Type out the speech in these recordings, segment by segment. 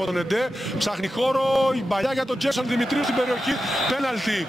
από τον Εντέ. Ψάχνει χώρο η παλιά για τον Τζέσον Δημητρίου στην περιοχή. Πέναλτι.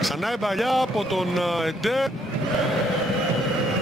Ξανά η παλιά από τον ε, Εντέ.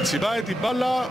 Τσιμπάει την μπάλα.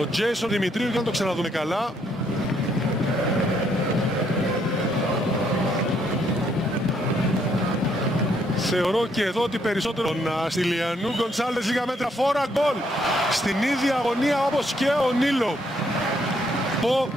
Ο Τζέσον Δημητρίου για να το ξαναδούμε καλά. Θεωρώ και εδώ ότι περισσότερο τον Αστιλιανού Γκονσάλες λίγα μέτρα φόρα γκολ στην ίδια αγωνία όπως και ο Νίλο. Πω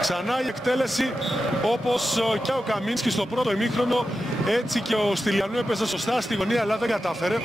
ξανά η εκτέλεση όπως και ο Καμίνσκι στο πρώτο ημίχρονο έτσι και ο Στυλιανού έπεσε σωστά στη γωνία αλλά δεν κατάφερε.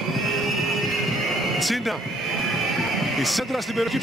Τσίνα η σέντρα στην περιοχή